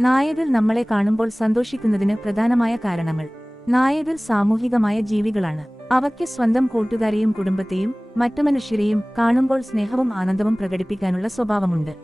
നായകൾ നമ്മളെ കാണുമ്പോൾ സന്തോഷിക്കുന്നതിന് പ്രധാനമായ കാരണങ്ങൾ. നായകൾ സാമൂഹികമായ ജീവികളാണ്. അവയ്ക്ക് സ്വന്തം കൂട്ടുകാരെയും കുടുംബത്തെയും മറ്റു മനുഷ്യരെയും കാണുമ്പോൾ സ്നേഹവും ആനന്ദവും പ്രകടിപ്പിക്കാനുള്ള സ്വഭാവമുണ്ട്.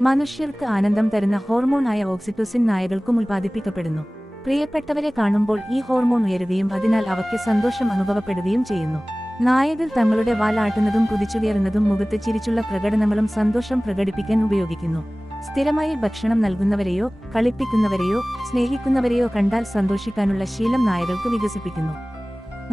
മനുഷ്യർക്ക് ആനന്ദം തരുന്ന ഹോർമോണായ ഓക്സിറ്റോസിൻ നായകൾക്കും ഉൽപ്പാദിപ്പിക്കപ്പെടുന്നു. പ്രിയപ്പെട്ടവരെ കാണുമ്പോൾ ഈ ഹോർമോൺ ഉയരുകയും അതിനാൽ അവയ്ക്ക് സന്തോഷം അനുഭവപ്പെടുകയും ചെയ്യുന്നു. നായകൾ തങ്ങളുടെ വാലാട്ടുന്നതും കുതിച്ചുകയറുന്നതും മുഖത്ത് ചിരിച്ചുള്ള പ്രകടനങ്ങളും സന്തോഷം പ്രകടിപ്പിക്കാൻ ഉപയോഗിക്കുന്നു. സ്ഥിരമായി ഭക്ഷണം നൽകുന്നവരെയോ കളിപ്പിക്കുന്നവരെയോ സ്നേഹിക്കുന്നവരെയോ കണ്ടാൽ സന്തോഷിക്കാനുള്ള ശീലം നായകൾക്ക് വികസിപ്പിക്കുന്നു.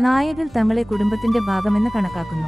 നായകൾ തങ്ങളെ കുടുംബത്തിന്റെ ഭാഗമെന്ന് കണക്കാക്കുന്നു.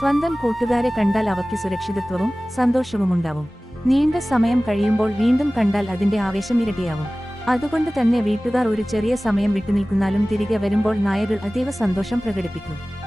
സ്വന്തം കൂട്ടുകാരെ കണ്ടാൽ അവയ്ക്ക് സുരക്ഷിതത്വവും സന്തോഷവും ഉണ്ടാവും നീണ്ട സമയം കഴിയുമ്പോൾ വീണ്ടും കണ്ടാൽ അതിന്റെ ആവേശം ഇരട്ടിയാവും. അതുകൊണ്ട് തന്നെ വീട്ടുകാർ ഒരു ചെറിയ സമയം വിട്ടുനിൽക്കുന്നാലും തിരികെ വരുമ്പോൾ നായകൾ അതീവ സന്തോഷം പ്രകടിപ്പിക്കും.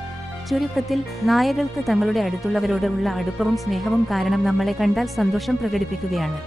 ചുരുക്കത്തിൽ നായകൾക്ക് തങ്ങളുടെ അടുത്തുള്ളവരോടുള്ള അടുപ്പവും സ്നേഹവും കാരണം നമ്മളെ കണ്ടാൽ സന്തോഷം പ്രകടിപ്പിക്കുകയാണ്.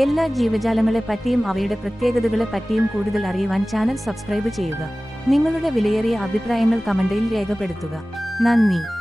എല്ലാ ജീവജാലങ്ങളെ പറ്റിയും അവയുടെ പ്രത്യേകതകളെ പറ്റിയും കൂടുതൽ അറിയുവാൻ ചാനൽ സബ്സ്ക്രൈബ് ചെയ്യുക. നിങ്ങളുടെ വിലയേറിയ അഭിപ്രായങ്ങൾ കമന്റിൽ രേഖപ്പെടുത്തുക. നന്ദി.